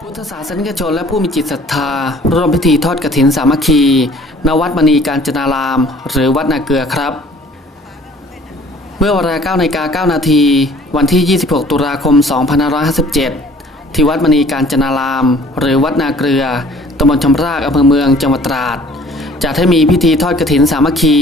พุทธศาสนิกชนและผู้มีจิตศรัทธา ร่วมพิธีทอดกฐินสามัคคี ณ วัดมณีการจนาราม หรือวัดนาเกลือครับ เมื่อเวลา9นาฬิกา9นาที วันที่ 26 ตุลาคม 2557 ที่วัดมณีการจนาราม หรือวัดนาเกลือำบลชำรากอำเภอเมืองจังหวัดตราดจัดให้มีพิธีทอดกฐินสามัคคี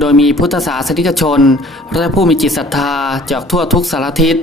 โดยมีพุทธศาสนิกชน และผู้มีจิตศรัทธาจากทั่วทุกสารทิศ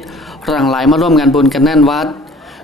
หลั่งไหลมาร่วมงานบุญกันแน่นวัด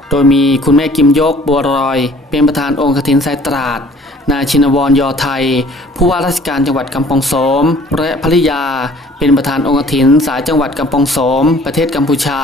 โดยมีคุณแม่กิมยกบัวรอย เป็นประธานองค์กฐินสายตราด นายชินวรยอไทย ผู้ว่าราชการจังหวัดกำปองโสม และภริยา เป็นประธานองค์กฐินสายจังหวัดกำปองโสม ประเทศกัมพูชา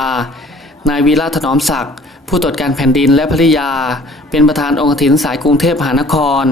นายวีระถนอมศักดิ์ผู้ตรวจการแผ่นดินและภริยา เป็นประธานองค์กฐินสายกรุงเทพมหานคร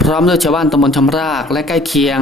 พร้อมด้วยชาวบ้านตำบลชำรากและใกล้เคียง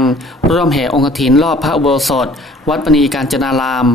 ร่วมแห่องค์กฐินรอบพระอุโบสถ วัดปณีการจนาราม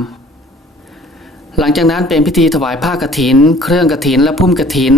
หลังจากนั้นเป็นพิธีถวายผ้ากฐิน เครื่องกฐินและพุ่มกฐิน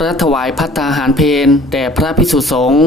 และถวายพัตตาหารเพนแด่พระภิกษุสงฆ์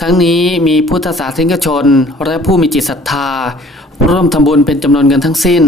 ทั้งนี้มีพุทธศาสนิกชน และผู้มีจิตศรัทธา ร่วมทำบุญเป็นจำนวนเงินทั้งสิ้น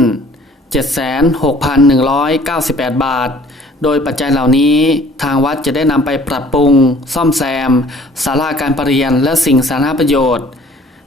76,198 บาท โดยปัจจัยเหล่านี้ทางวัดจะได้นำไปปรับปรุง ซ่อมแซมศาลาการประเรียนและสิ่งสาธารณประโยชน์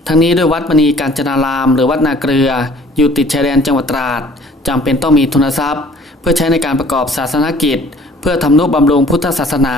ทั้งนี้ด้วยวัดมณีการจนาราม หรือวัดนาเกลือ อยู่ติดชายแดนจังหวัดตราดจำเป็นต้องมีทุนทรัพย์ เพื่อใช้ในการประกอบศาสนกิจ เพื่อทำนุบำรุงพุทธศาสนา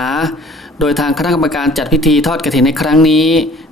โดยทางคณะกรรมการจัดพิธีทอดกฐินในครั้งนี้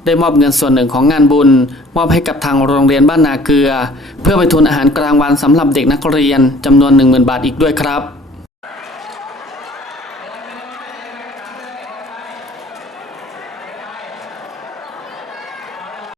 ได้มอบเงินส่วนหนึ่งของงานบุญ มอบให้กับทางโรงเรียนบ้านนาเกลือ เพื่อไปทุนอาหารกลางวันสำหรับเด็กนักเรียนจำนวน 10,000 บาทอีกด้วยครับ